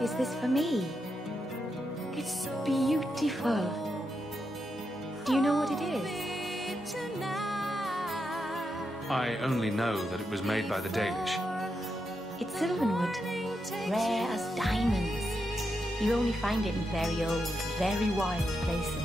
Is this for me? It's beautiful. Do you know what it is? I only know that it was made by the Dalish. It's sylvanwood, rare as diamonds. You only find it in very old, very wild places.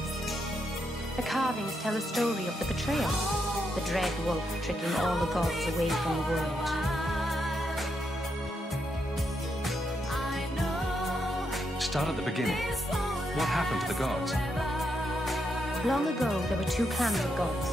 The carvings tell a story of the betrayal, the dread wolf tricking all the gods away from the world. Start at the beginning. What happened to the gods? Long ago, there were two clans of gods.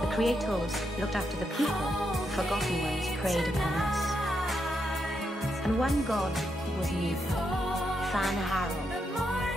The Creators looked after the people, the Forgotten Ones preyed upon us. And one god was neither, Fan Harald,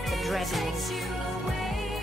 the Dread Wolf.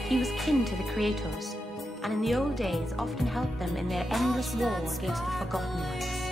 He was kin to the Creators, and in the old days often helped them in their endless war against the Forgotten Ones.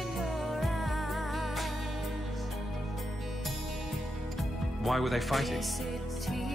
Why were they fighting?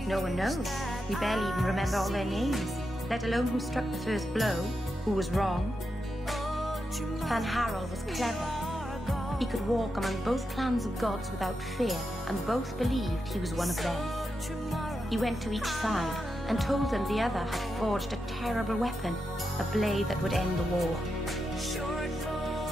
No one knows. We barely even remember all their names, let alone who struck the first blow, who was wrong. Fen'Harel was clever. He could walk among both clans of gods without fear, and both believed he was one of them. He went to each side and told them the other had forged a terrible weapon, a blade that would end the war.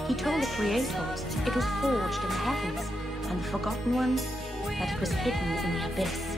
He told the Creators it was forged in the heavens, and the Forgotten Ones that it was hidden in the abyss.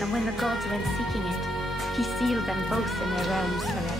And when the gods went seeking it, he sealed them both in their realms forever.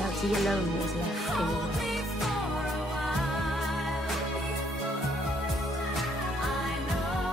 Now he alone was left in the world.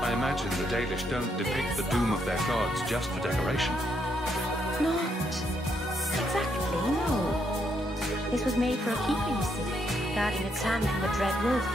I imagine the Dalish don't depict the doom of their gods just for decoration. Not exactly, no. This was made for a keeper, you see, guarding a clan from the Dread Wolf.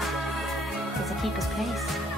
It's a keeper's place.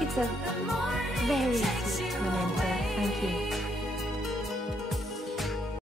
It's a very sweet